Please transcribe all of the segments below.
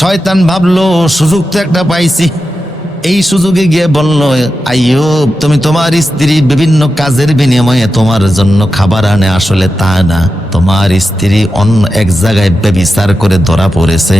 শয়তান ভাবলো, সুযোগ তো একটা পাইছি। এই সুযোগে গিয়ে বলল, আইয়ুব, তুমি তোমার স্ত্রী বিভিন্ন কাজের বিনিময়ে তোমার জন্য খাবার আনে, আসলে তা না। তোমার স্ত্রী অন্য এক জায়গায় ব্যবিচার করে ধরা পড়েছে।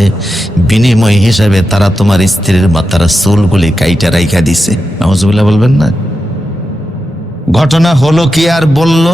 বিনিময় হিসেবে তারা তোমার স্ত্রীর মাথার চুলগুলি কাইটা রাইখা দিছে। নজবুল্লাহ বলবেন না? ঘটনা হলো কি আর বলল?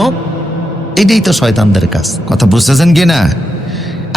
এটাই তো শয়তানদের কাজ। কথা বুঝতেছেন কি না?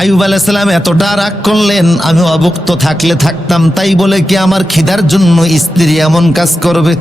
আইব আলাইসালাম এতটা রাগ করলেন, আমি অভুক্ত থাকলে থাকতাম, তাই বলে কি আমার খিদার জন্য স্ত্রী এমন কাজ করবে?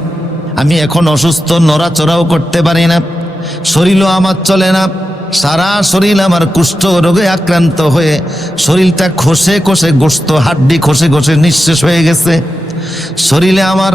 আমি এখন অসুস্থ, নড়াচড়াও করতে পারি না, শরীরও আমার চলে না, সারা শরীর আমার কুষ্ঠ রোগে আক্রান্ত হয়ে শরীরটা খসে খসে গোস্ত, হাড্ডি খসে খসে নিঃশেষ হয়ে গেছে। শরীরে আমার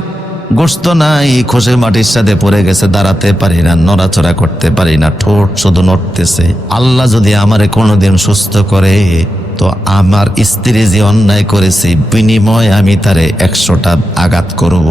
গোস্ত নাই খসে মাটির সাথে পড়ে গেছে, দাঁড়াতে পারি না, নড়াচড়া করতে পারি না, ঠোঁট শুধু নড়তেছে। আল্লাহ যদি আমারে কোনোদিন সুস্থ করে, তো আমার স্ত্রী যে অন্যায় করেছে, বিনিময় আমি তারে একশোটা আঘাত করব।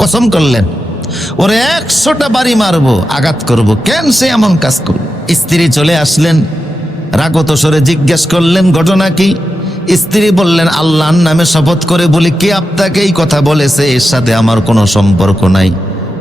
কসম করলেন, ওরে একশোটা বাড়ি মারবো, আঘাত করব কেন সে এমন কাজ করব স্ত্রী চলে আসলেন, রাগত স্বরে জিজ্ঞেস করলেন, ঘটনা কি? স্ত্রী বললেন, আল্লাহর নামে শপথ করে বলি, কে আপনাকে এই কথা বলেছে? এর সাথে আমার কোনো সম্পর্ক নাই।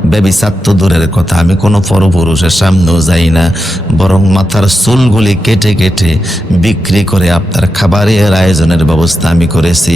বেবিচার তো দূরের কথা, আমি কোনো পরপুরুষের সামনেও যাই না। বরং মাথার চুলগুলি কেটে কেটে বিক্রি করে আপনার খাবারের আয়োজনের ব্যবস্থা আমি করেছি।